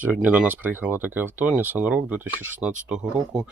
Сьогодні до нас приїхало таке авто Nissan Rogue 2016 року,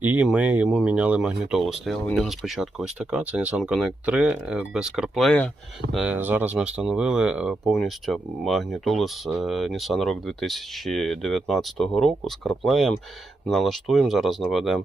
і ми йому міняли магнітолу. Стояла у нього спочатку ось така, це Nissan Connect 3 е, без CarPlay. Е, Зараз ми встановили е, повністю магнітолу з Nissan Rogue 2019 року з CarPlay. Налаштуємо, зараз наведемо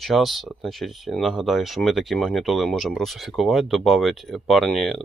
час. Значить, нагадаю, що ми такі магнітоли можемо русифікувати, додати парні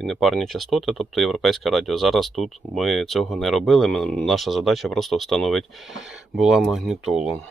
і непарні частоти, тобто європейське радіо. Зараз тут ми цього не робили. Наша задача просто встановити була магнітолу.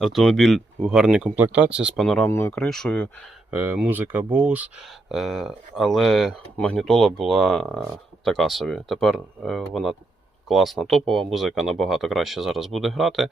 Автомобіль в гарній комплектації з панорамною кришею, е, музика Bose, е, але магнітола була е, така собі. Тепер вона класна, топова, музика набагато краще зараз буде грати.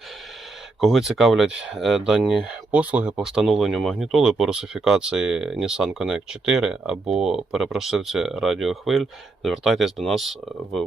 Кого цікавлять дані послуги по встановленню магнітоли по русифікації Nissan Connect 4 або перепрошивці радіохвиль, звертайтесь до нас в